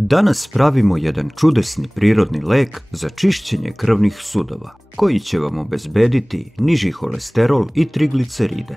Danas pravimo jedan čudesni prirodni lek za čišćenje krvnih sudova, koji će vam obezbediti niži holesterol i trigliceride.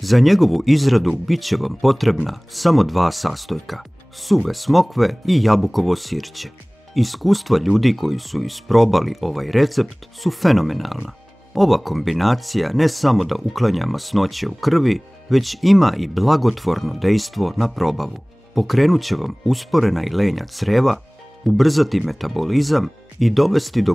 Za njegovu izradu bit će vam potrebna samo dva sastojka, suve smokve i jabukovo sirće. Iskustva ljudi koji su isprobali ovaj recept su fenomenalna. Ova kombinacija ne samo da uklanja masnoće u krvi, već ima i blagotvorno dejstvo na probavu. Pokrenut će vam usporena i lenja creva, ubrzati metabolizam i dovesti do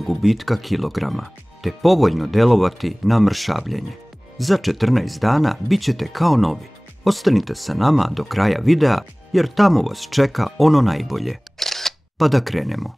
gubitka kilograma, te povoljno delovati na mršavljenje. Za 14 dana bit ćete kao novi. Ostanite sa nama do kraja videa jer tamo vas čeka ono najbolje. Pa da krenemo.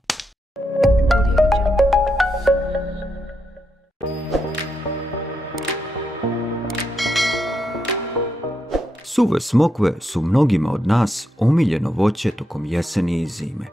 Suve smokve su mnogima od nas omiljeno voće tokom jeseni i zime.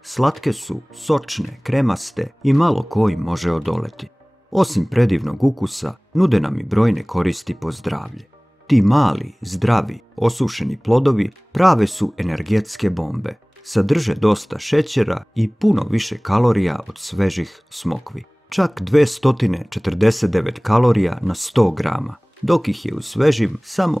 Slatke su, sočne, kremaste i malo koji može odoleti. Osim predivnog ukusa, nude nam i brojne koristi po zdravlje. Ti mali, zdravi, osušeni plodovi prave su energetske bombe. Sadrže dosta šećera i puno više kalorija od svežih smokvi. Čak 249 kalorija na 100 grama dok ih je u svežim samo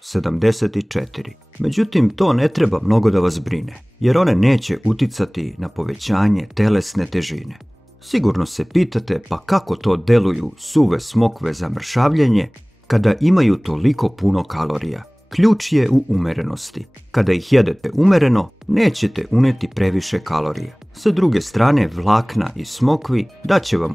74. Međutim, to ne treba mnogo da vas brine, jer one neće uticati na povećanje telesne težine. Sigurno se pitate pa kako to deluju suve smokve za mršavljenje kada imaju toliko puno kalorija. Ključ je u umerenosti. Kada ih jedete umereno, nećete uneti previše kalorija. Sa druge strane, vlakna i smokvi daće vam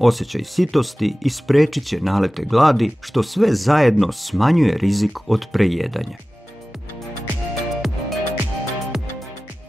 osjećaj sitosti i sprečit će nalete gladi, što sve zajedno smanjuje rizik od prejedanja.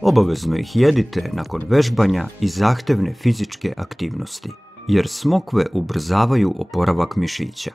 Obavezno ih jedite nakon vežbanja i zahtevne fizičke aktivnosti, jer smokve ubrzavaju oporavak mišića.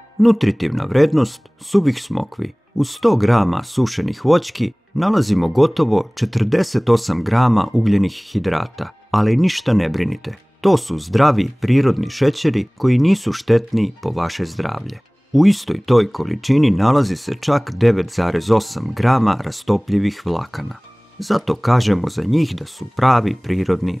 Nutritivna vrednost suvih smokvi u 100 grama sušenih voćki nalazimo gotovo 48 grama ugljenih hidrata, ali ništa ne brinite. To su zdravi prirodni šećeri koji nisu štetni po vaše zdravlje. U istoj toj količini nalazi se čak 9,8 grama rastopljivih vlakana. Zato kažemo za njih da su pravi prirodni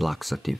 laksativ.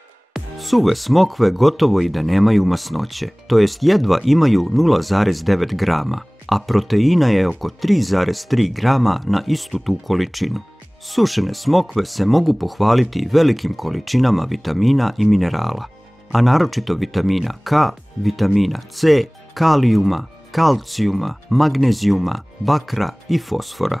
Suve smokve gotovo i da nemaju masnoće, to jest jedva imaju 0,9 grama, a proteina je oko 3,3 grama na istu tu količinu. Sušene smokve se mogu pohvaliti velikim količinama vitamina i minerala, a naročito vitamina K, vitamina C, kalijuma, kalcijuma, magnezijuma, bakra i fosfora.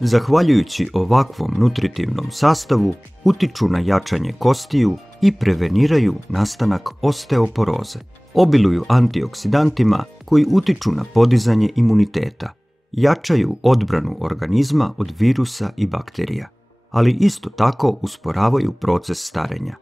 Zahvaljujući ovakvom nutritivnom sastavu, utiču na jačanje kostiju i preveniraju nastanak osteoporoze. Obiluju antioksidantima koji utiču na podizanje imuniteta, jačaju odbranu organizma od virusa i bakterija, ali isto tako usporavaju proces starenja.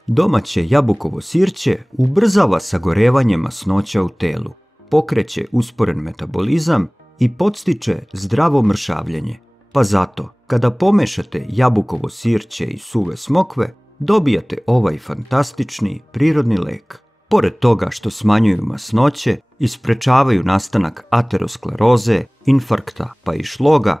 Domaće jabukovo sirće ubrzava sagorevanje masnoća u telu, pokreće usporen metabolizam i podstiče zdravo mršavljenje. Pa zato, kada pomešate jabukovo sirće i suve smokve, dobijate ovaj fantastični prirodni lek. Pored toga što smanjuju masnoće i sprečavaju nastanak ateroskleroze, infarkta pa i šloga,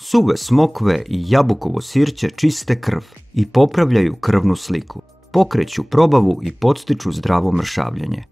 suve smokve i jabukovo sirće čiste krv i popravljaju krvnu sliku, pokreću probavu i podstiču zdravo mršavljenje.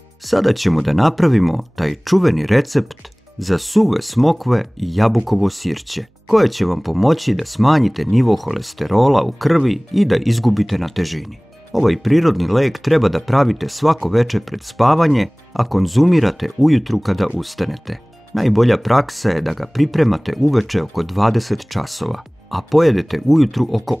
Sada ćemo da napravimo taj čuveni recept za suve smokve i jabukovo sirće, koje će vam pomoći da smanjite nivo holesterola u krvi i da izgubite na težini. Ovaj prirodni lek treba da pravite svako veče pred spavanje, a konzumirate ujutru kada ustanete. Najbolja praksa je da ga pripremate uveče oko 20 časova, a pojedete ujutru oko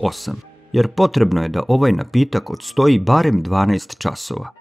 8, jer potrebno je da ovaj napitak odstoji barem 12 časova.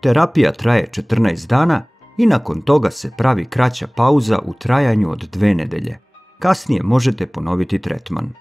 Terapija traje 14 dana i nakon toga se pravi kraća pauza u trajanju od dve nedelje. Kasnije možete ponoviti tretman.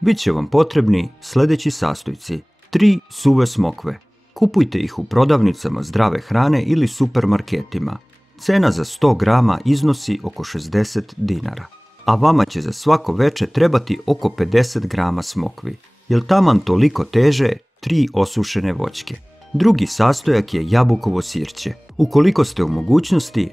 Biće vam potrebni sljedeći sastojci. 3 suve smokve. Kupujte ih u prodavnicama zdrave hrane ili supermarketima. Cena za 100 grama iznosi oko 60 dinara. A vama će za svako veče trebati oko 50 grama smokvi. Jel taman toliko teže 3 osušene voćke. Drugi sastojak je jabukovo sirće. Ukoliko ste u mogućnosti,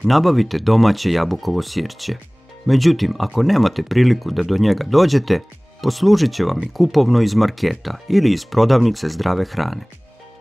nabavite domaće jabukovo sirće. Međutim, ako nemate priliku da do njega dođete, poslužit će vam i kupovno iz marketa ili iz prodavnice zdrave hrane.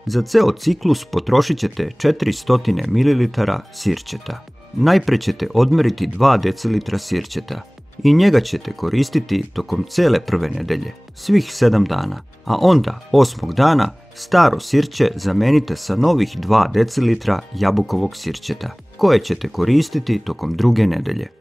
Za ceo ciklus potrošit ćete 400 ml sirćeta. Najpre ćete odmeriti 2 dl sirćeta i njega ćete koristiti tokom cele prve nedelje, svih 7 dana, a onda, osmog dana, staro sirće zamenite sa novih 2 dl jabukovog sirćeta, koje ćete koristiti tokom druge nedelje.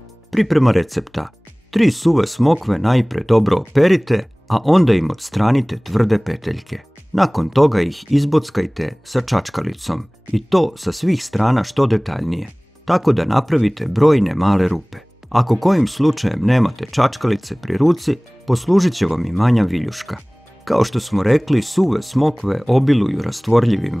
Priprema recepta. Tri suve smokve najpre dobro operite, a onda im odstranite tvrde peteljke. Nakon toga ih izbockajte sa čačkalicom i to sa svih strana što detaljnije, tako da napravite brojne male rupe. Ako kojim slučajem nemate čačkalice pri ruci, poslužit će vam i manja viljuška. Kao što smo rekli, suve smokve obiluju rastvorljivim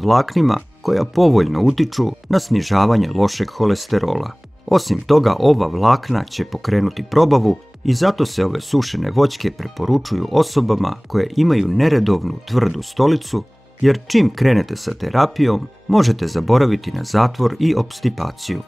vlaknima koja povoljno utiču na snižavanje lošeg holesterola. Osim toga, ova vlakna će pokrenuti probavu i zato se ove sušene voćke preporučuju osobama koje imaju neredovnu tvrdu stolicu, jer čim krenete sa terapijom, možete zaboraviti na zatvor i obstipaciju.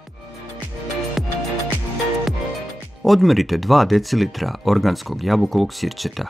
Odmerite 2 decilitra organskog jabukovog sirćeta.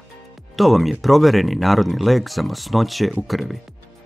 To vam je provereni narodni lek za masnoće u krvi.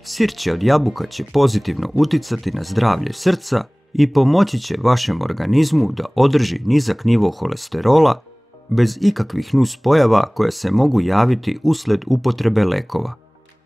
Sirće od jabuka će pozitivno uticati na zdravlje srca i pomoći će vašem organizmu da održi nizak nivo holesterola bez ikakvih nuspojava koje se mogu javiti usled upotrebe lekova.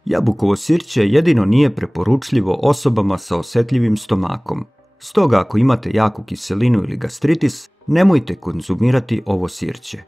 Jabukovo sirće jedino nije preporučljivo osobama sa osjetljivim stomakom. Stoga ako imate jaku kiselinu ili gastritis, nemojte konzumirati ovo sirće.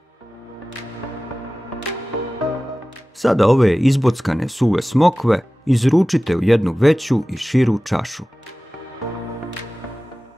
Sada ove izbockane suve smokve izručite u jednu veću i širu čašu.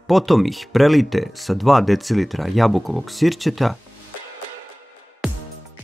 Potom ih prelite sa 2 dl jabukovog sirćeta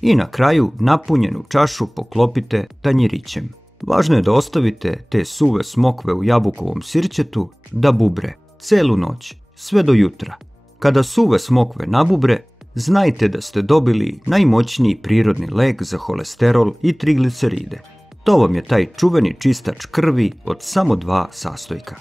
i na kraju napunjenu čašu poklopite tanjirićem. Važno je da ostavite te suve smokve u jabukovom sirćetu da bubre celu noć, sve do jutra. Kada suve smokve nabubre, znajte da ste dobili najmoćniji prirodni lek za holesterol i trigliceride. To vam je taj čuveni čistač krvi od samo dva sastojka.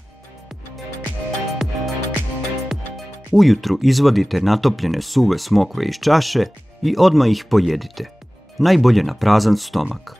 Ujutru izvadite natopljene suve smokve iz čaše i odmah ih pojedite. Najbolje na prazan stomak.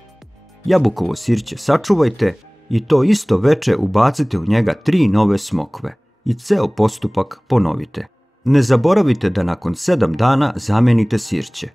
Jabukovo sirće sačuvajte i to isto veče ubacite u njega tri nove smokve i ceo postupak ponovite. Ne zaboravite da nakon 7 dana zamenite sirće.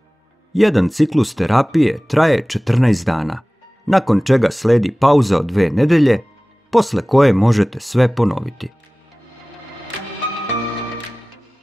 Jedan ciklus terapije traje 14 dana, nakon čega sledi pauza od dve nedelje, posle koje možete sve ponoviti.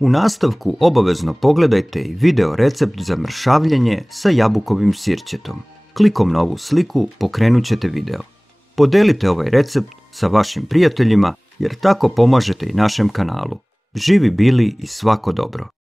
U nastavku obavezno pogledajte i video recept za mršavljenje sa jabukovim sirćetom. Klikom na ovu sliku pokrenut ćete video. Podelite ovaj recept sa vašim prijateljima jer tako pomažete i našem kanalu. Živi bili i svako dobro.